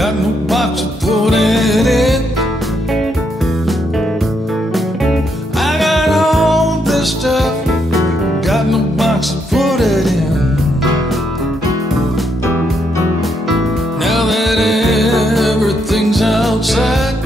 got no box to put it in. I got all this stuff, got no box to put it in. Now that everything's outside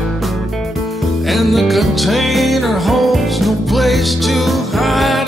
and the container holds no place to hide.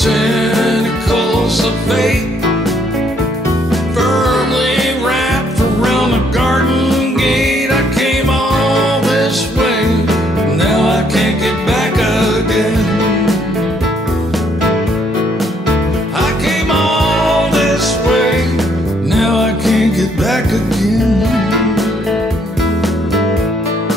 tentacles of fate.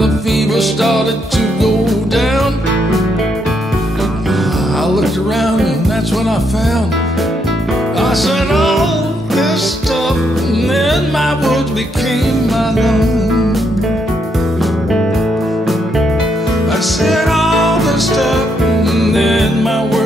the fever started to go down. I looked around and that's when I found I said all this stuff and then my words became my own. I said all this stuff and then my words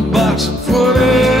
box of footage.